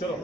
चलो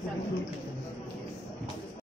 Thank you.